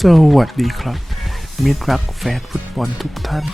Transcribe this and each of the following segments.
สวัสดีครับ มิตรรักแฟนฟุตบอลทุกท่าน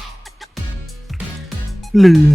ลือ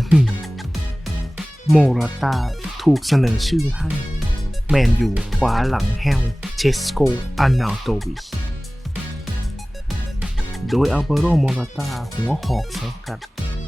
โมราตาถูกเสนอชื่อให้ แมนอยู่ขวาหลังแฮวเชสโกอานาโตวิชโดยอัลเบโรโมราตาหัวหอกสังกัด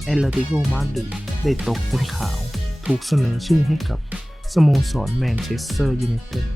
เอลติโกมาดริดได้ตกเป็นข่าว ถูกเสนอชื่อให้กับสโมสรแมนเชสเตอร์ยูไนเต็ด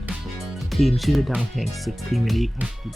ทีมชื่อดังแห่งศึกพรีเมียร์ลีกอังกฤษ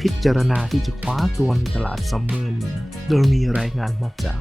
พิจารณาที่จะคว้าตัวในตลาดซัมเมอร์นี้โดยมีรายงานมาจาก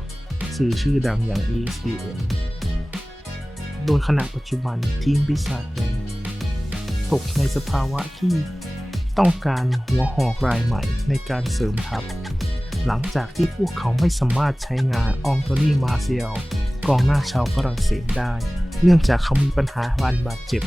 สื่อชื่อดังอย่าง ESPN โดยขณะปัจจุบันทีมปีศาจแดงตกในสภาวะที่ต้องการหัวหอกรายใหม่ในการเสริมทัพ หลังจากที่พวกเขาไม่สามารถใช้งานอองโตนีมาเซียลกองหน้าชาวฝรั่งเศสได้ เนื่องจากเขามีปัญหาวันบาดเจ็บ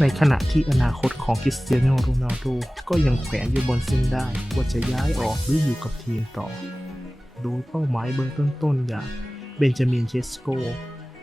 ในขณะที่อนาคตของคริสเตียโนโรนัลโดก็ยังแขวนอยู่บนเส้นได้ว่าจะย้ายออกหรืออยู่กับทีมต่อ โดยเป้าหมายเบอร์ต้นๆอย่างเบนจามินเชสโก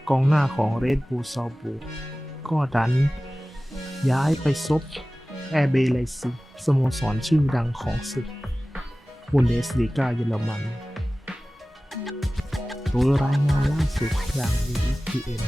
กองหน้าของเรดบูลซาบูก็ดัน ย้ายไปซบแอร์เบไลซิสโมสรชื่อดังของศึกบุนเดสลีกาเยอรมันโดยรายงานล่าสุดอย่าง ESPN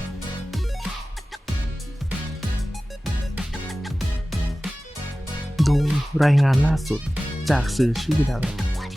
โดยรายงานล่าสุดจากสื่อชื่อดัง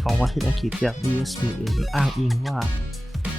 ของประเทศอังกฤษอย่าง ESPN อ้างอิงว่า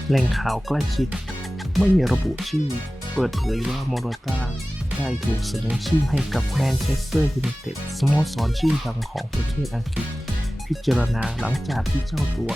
แหล่งข่าวใกล้ชิด ไม่ระบุชื่อ เปิดเผยว่าโมโรตาได้ถูกเสนอชื่อให้กับแมนเชสเตอร์ยูไนเต็ดสโมสรชื่อดังของประเทศอังกฤษ พิจารณาหลังจากที่เจ้าตัว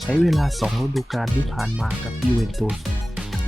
ใช้เวลาสองฤดูกาลที่ผ่านมากับยูเวนตุส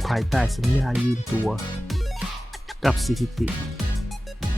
ภายใต้สัญญายืมตัว กับสถิติ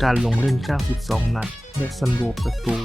การลงเล่น 92 นัด และซันโบประตู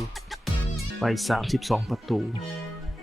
ไป 32 ประตู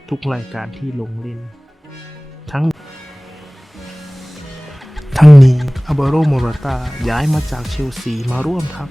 ทุกรายการที่ลงเล่น ทั้ง ทั้งนี้อาบาโรโมราตาย้ายมาจากเชลซีมาร่วมทัพ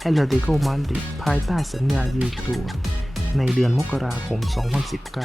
แอตเลติโกมาดริดภายใต้สัญญายืมตัว ในเดือนมกราคม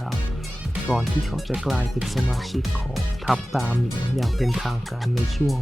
2019 ก่อนที่เขาจะกลายเป็นสมาชิกของทัพตาหมิงอย่างเป็นทางการในช่วง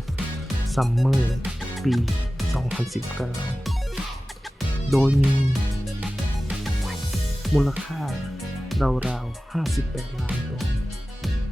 ซัมเมอร์ปี 2019 โดยมี มูลค่าราวๆ 58 ล้านดอลลาร์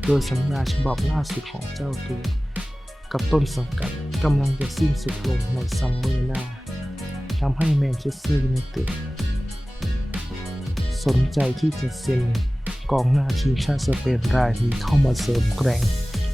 โดยสัญญาฉบับล่าสุดของเจ้าตัว กับต้นสังกัดกำลังจะสิ้นสุดลงในซัมเมอร์หน้าทำให้แมนเชสเตอร์ยูไนเต็ดสนใจที่จะเซ็นกองหน้าทีมชาติสเปนรายนี้เข้ามาเสริมแกร่ง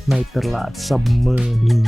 ในตลาดซัมเมอร์นี้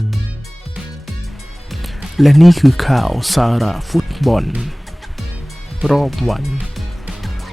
และนี่คือข่าวสาระฟุตบอล รอบวัน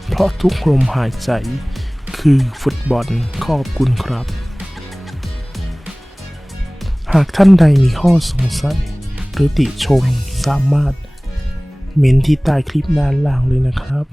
เพราะทุกลมหายใจคือฟุตบอลขอบคุณครับ หากท่านใดมีข้อสงสัย หรือติชมสามารถเมนที่ใต้คลิปด้านล่างเลยนะครับ